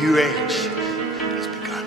new age has begun.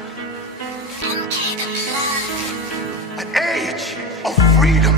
An age of freedom.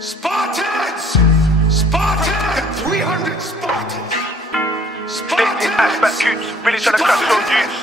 Spartans! Spartans! 300 Spartans! Sticking hatchback coops, really trying to crash on youths.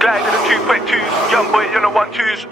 Glide in the 2.2s, young boy on the 1-2s.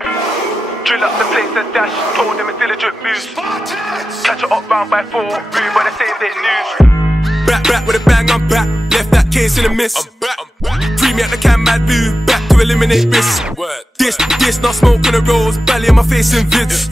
Drill up the place and dash, told them it's diligent moves. Spartans! Catch it up round by four, rude by the same day news. Back, back with a case in a miss. Free me at the can, mad blue. Back to eliminate risk. This, this, not smoking the roads. Belly on my face in vids.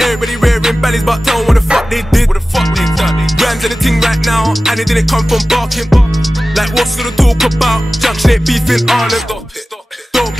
Everybody wearing bellies, but tell what the fuck they did. What the fuck they done? Rams in the thing right now, and it didn't come from barking. Like, what's all the talk about? Junction ain't beefing Ireland. Don't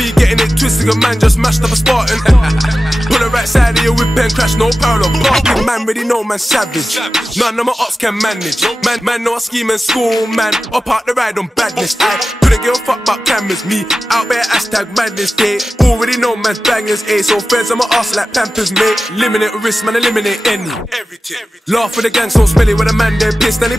be getting it twisted, a man just mashed up a Spartan. Pull the right side of your whip and crash, no parallel parking. Man, ready, no man savage. None of my ops can manage. Man, man, no I scheme in school, man. Up out the ride on badness. I couldn't give a fuck about cameras. Me out there, hashtag madness day. Already know man's bangers, eh? So friends on my ass like Pampers, mate. Eliminate risk, man, eliminate any. Everything. Laugh with the gang, so smelly when a man they pissed and they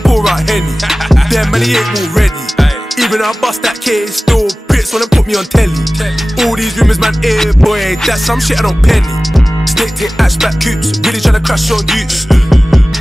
pour out henny. Them man, he ain't all ready. Even though I bust that case, still wanna put me on telly. All these rumors, man, eh, boy, that's some shit I don't penny. Stick to hatchback coops, really tryna crash on youths.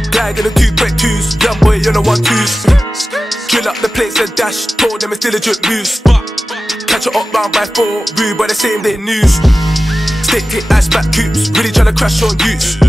Glide in the 2.2s, young boy, you're the 1-2s. Drill up the place and dash, told them it's diligent moves. Catch it up round by four, rude by the same day news. Stick to hatchback coops, really tryna crash on youths.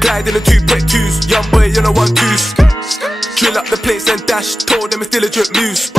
Glide in the 2.2s, young boy, you're the 1-2s. Drill up the place and dash, told them it's diligent moves.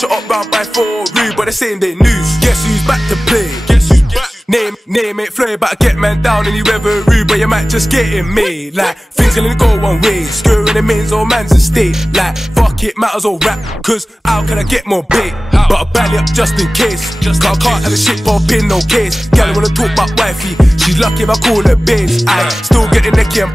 Catch it up round by four, rude by the same day news. Guess who's back to play? Guess who's back? Name, name ain't flowing, but I get man down you ever rude, but you might just get it made. Like, things gonna go one way, screwing the mains or man's estate. Like, fuck it, matters all rap, cause how can I get more bait? But I belly up just in case. Just I can't have a shit pop in no case. Gal wanna talk about wifey, she's lucky if I call her babes. I still getting necky and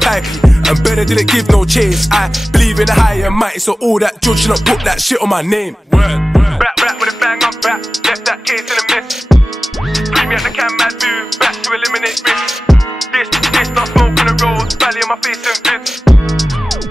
pipey, and better didn't give no chase. I believe in the higher mighty, so all that judge should not put that shit on my name. Back, on my face and vids.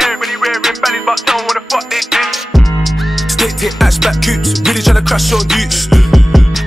Everybody wearing bellies, but 'em what the fuck they did. Stick to hatchback coops, really tryna crash on youths.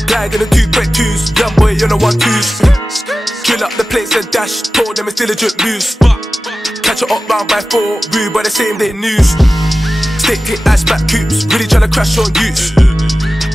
Glide in the 2.2s, young boy on the 1-2s. Drill up the place and dash, told them it's diligent moves. Catch it up round by four, rude by the same day news. Stick to hatchback coops, really tryna crash on youths.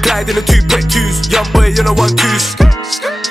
Glide in the 2.2s, young boy on the 1-2s.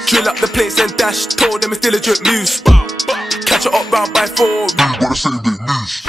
Drill up the place and dash, told them it's diligent moves. Catch it up round by four, rude by the same day news.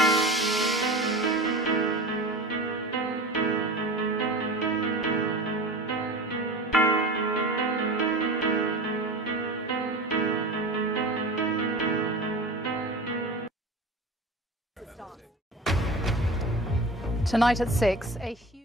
Tonight at 6, a huge